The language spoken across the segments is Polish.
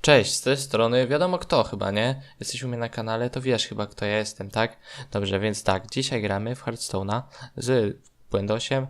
Cześć, z tej strony wiadomo kto chyba, nie? Jesteś u mnie na kanale, to wiesz chyba kto ja jestem, tak? Dobrze, więc tak, dzisiaj gramy w Hearthstone'a z Błędosiem,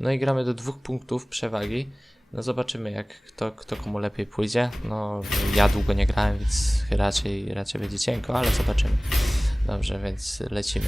no i gramy do dwóch punktów przewagi. No zobaczymy jak kto, kto komu lepiej pójdzie. No ja długo nie grałem, więc raczej, raczej będzie cienko, ale zobaczymy. Dobrze, więc lecimy.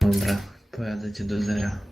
Dobra, pojadę cię do zera.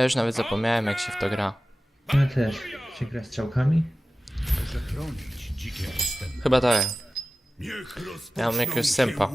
Ja już nawet zapomniałem jak się w to gra. Ja też. Się gra strzałkami? Chyba tak. Ja mam jakiegoś sępa.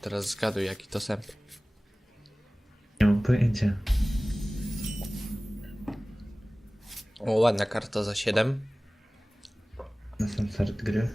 Teraz zgaduj jaki to sęp. Nie mam pojęcia. O, ładna karta za 7. Na sam start gry.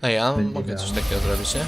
A ja Będzie mogę coś idealnie. takiego zrobić, nie?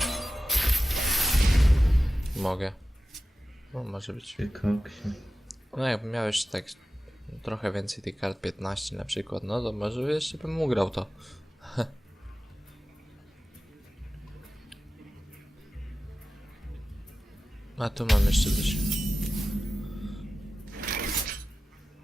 Mogę. No, może być. Koksie. No, jakbym miał jeszcze tak trochę więcej tych kart, 15 na przykład, no to może jeszcze bym ugrał to. A tu mam jeszcze coś.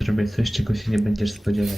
Zrobię coś, czego się nie będziesz spodziewał.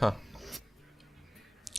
Ha.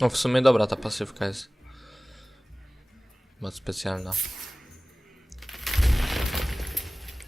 No w sumie dobra ta pasywka jest. Moc specjalna.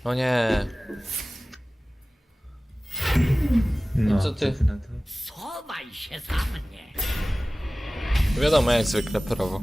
O nie. No, co ty? na to? Schowaj się za mnie. Wiadomo jak zwykle prawo.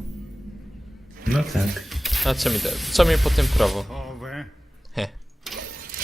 No tak. A co mi te, co mi po tym prawo? Owe. He.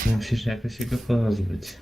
Musisz jakoś jego pozbyć.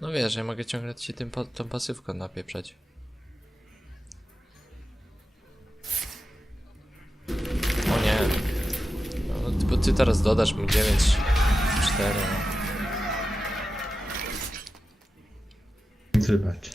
No wiesz, ja mogę ciągle ci tym pa- tą pasywką napieprzać. Ty- teraz dodasz mu 9, 4. Wybacz.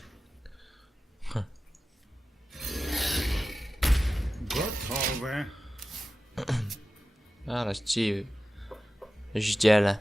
Gotowe. Zaraz ci zdzielę.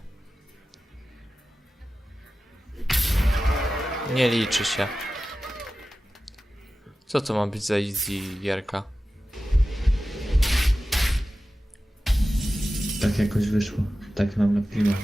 Nie liczy się. Co to ma być za easy gierka? Tak jakoś wyszło. Tak mamy klimat.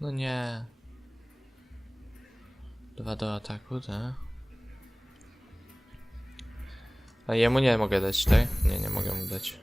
No nie. Dwa do ataku, tak? A jemu nie mogę dać, tak? Nie, nie mogę mu dać.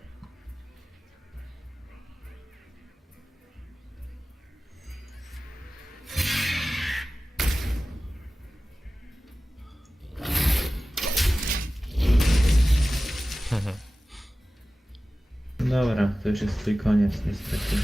Dobra, to już jest twój koniec niestety.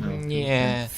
Na Nie,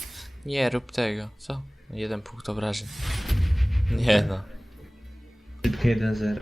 nie rób tego. Co? Jeden punkt obrażeń. Nie no. Szybkie 1-0.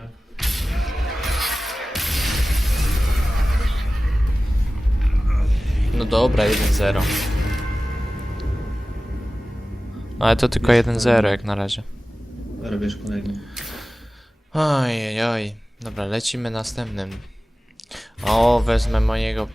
No dobra, 1-0. Ale to tylko 1-0 jak na razie. Robisz kolejny. Oj, oj. Dobra, lecimy następnym. O, wezmę mojego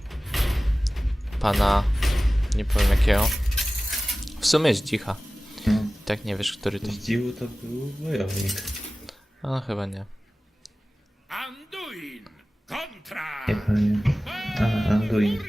pana. Nie powiem jakiego. W sumie jest dzicha. No. Tak nie wiesz, który to. Z dziwu to był wojownik. A chyba nie. Anduin. Kontra. Nie pamiętam. A, Anduin.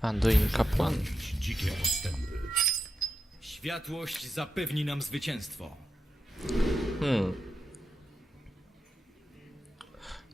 Anduin kapłan. Dzikie postępy. Światłość zapewni nam zwycięstwo. Hmm.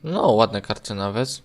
No, ładne karty nawet.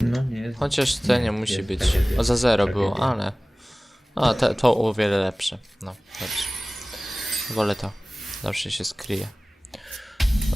No nie jest. Chociaż te nie musi być. O, za zero było, ale. A, te, to o wiele lepsze. No, dobrze. Wolę to. Zawsze się skryje.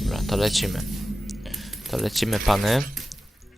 Dobra, to lecimy. To lecimy, pany.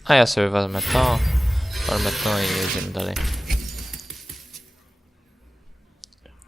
A ja sobie wezmę to. Wezmę to i jedziemy dalej.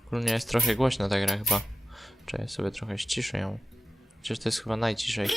Ogólnie jest trochę głośno ta gra chyba. Czy ja sobie trochę ściszę ją. Chociaż to jest chyba najciszej.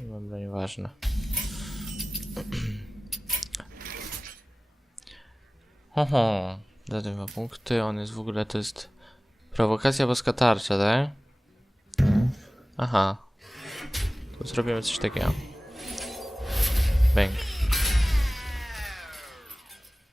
Dobra, nieważne. Oho, za dwa punkty, on jest w ogóle, to jest prowokacja boska tarcza, tak? Aha. Zrobimy coś takiego. Bęk.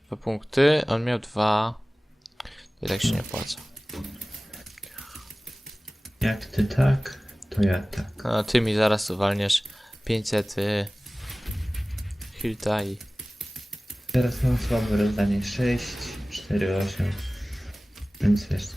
Dwa punkty, on miał dwa. I tak się nie opłaca. Jak ty tak, to ja tak. No, ty mi zaraz uwalniesz 500 y, Hilta i... Teraz mam słabe rozdanie 6, 4, 8. Więc wiesz,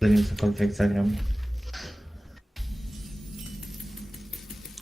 zanim cokolwiek zagram.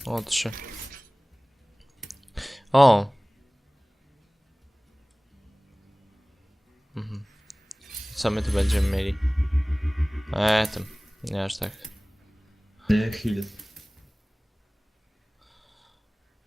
O, trzy. O! Mhm. Co my tu będziemy mieli? Eee, tam. Nie aż tak. Y, Heal.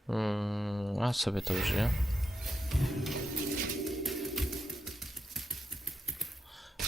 Mm, a sobie to użyję.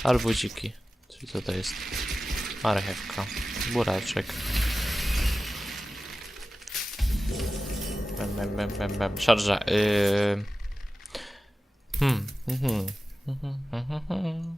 Arbudziki. Czyli co to jest? Marchewka. Buraczek. Bem, bem, bem, bem, bem. Szarża. Yy... Hmm. Mhm. Mhm, mhm,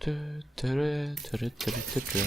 tury, tury.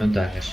No dajesz.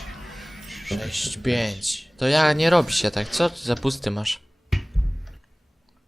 6, 5. To ja nie robi się tak. Co ty za pusty masz?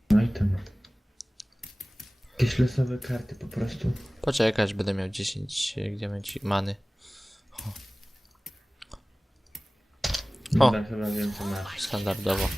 No i tam. Jakieś losowe karty po prostu. Poczekać, będę miał 10 e, gdzie ci many. O. Dobra, chyba wiem co masz. Standardowo.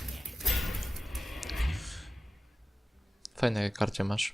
Fajne karcie masz.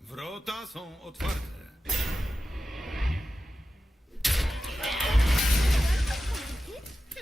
Wrota są otwarte.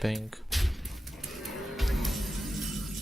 Pęk.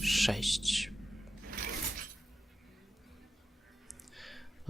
6.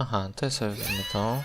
Aha, to ja sobie wezmę to.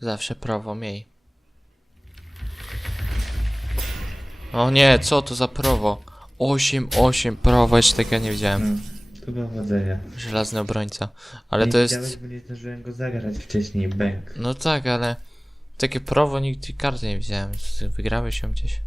Zawsze prawo miej. O nie, co to za prawo? 8, 8, prawo, jeszcze tego nie widziałem. No, to powodzenia. Żelazny obrońca. Ale Nie to jest... bo nie zdążyłem go zagrać wcześniej, bęk. No tak, ale takie prawo nigdy karty nie widziałem. Wygrałeś ją gdzieś.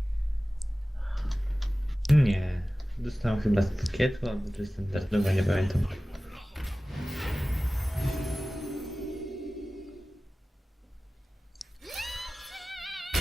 Nie. Dostałem chyba z pakietu, albo to jest standardowa, nie pamiętam.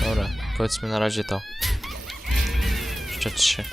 Dobra, powiedzmy na razie to. Jeszcze trzy.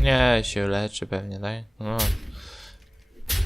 Nie, się leczy pewnie, daj. No.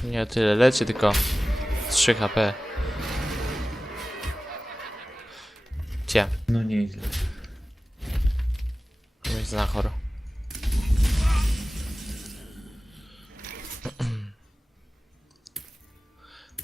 Nie tyle leczy, tylko 3 HP. Cie. No nieźle. Mój znachor.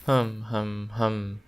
Hmm, hmm, hmm.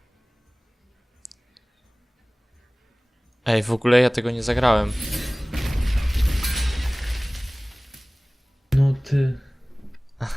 Ej, w ogóle ja tego nie zagrałem.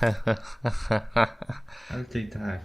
Ale to i tak.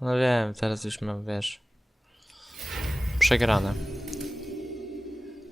No wiem, teraz już mam, wiesz. Przegrane.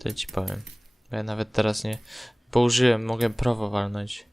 To ci powiem. Bo ja nawet teraz nie. Bo użyłem, mogę prawo walnąć.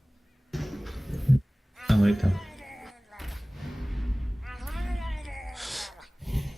No i tam.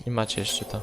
I macie jeszcze to.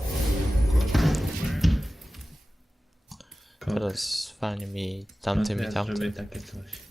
Teraz walnie mi no tamtym to i ja tamtym. zrobię takie coś.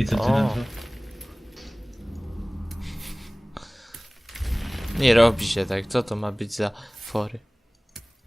I co ty O. na to? Nie robi się tak. Co to ma być za fory?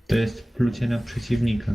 To jest plucie na przeciwnika.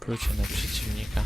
Plucie na przeciwnika.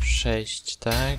Sześć, tak?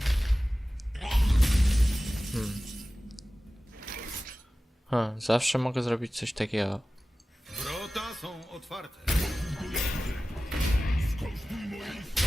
Hmm. Hmm, zawsze mogę zrobić coś takiego. Wrota są otwarte.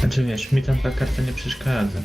Znaczy wiesz, mi tam ta karta nie przeszkadza.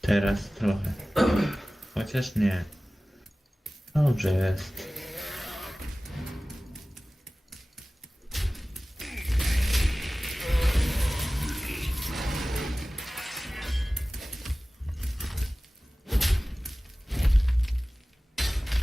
Teraz trochę. Chociaż nie. Dobrze jest.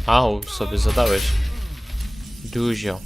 Au, sobie zadałeś. Dużo.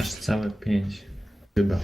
Aż całe pięć. Chyba.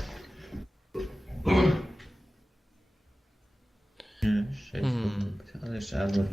Nie, sześć. Hmm. Ale jeszcze albo.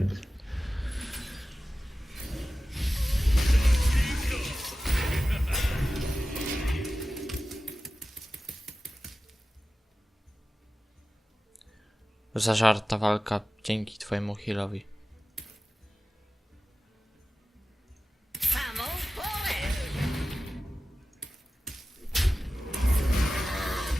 Zażarta walka dzięki twojemu healowi.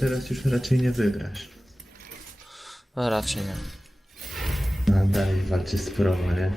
Teraz już raczej nie wygrasz. No raczej nie. No dalej walczy z promo, nie?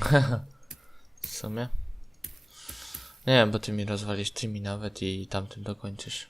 W sumie? Nie wiem, bo ty mi rozwalisz tymi nawet i tamtym dokończysz.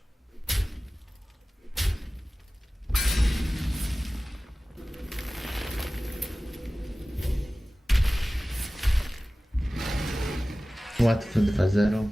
Łatwo 2-0.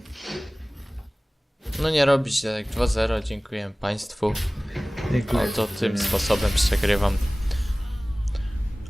No nie robić tak 2-0, dziękuję państwu. Dziękuję. No to tym sposobem przegrywam.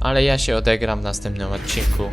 Ale ja się odegram w następnym odcinku.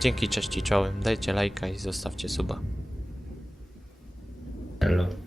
Dzięki, cześć i czołem. Dajcie lajka i zostawcie suba. Elo.